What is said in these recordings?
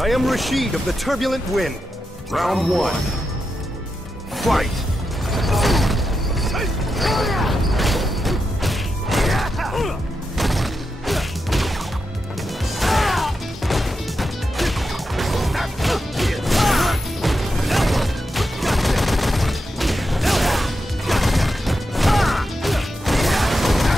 I am Rashid of the Turbulent Wind. Round one. Fight!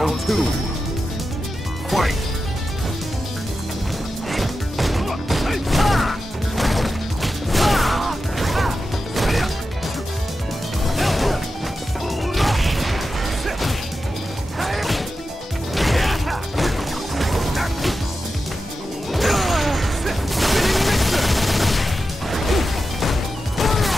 Round two. Fight!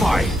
Fight!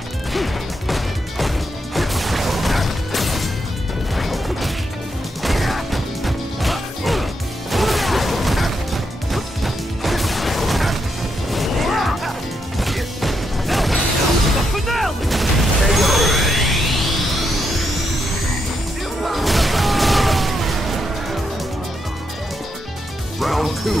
two,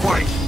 fight!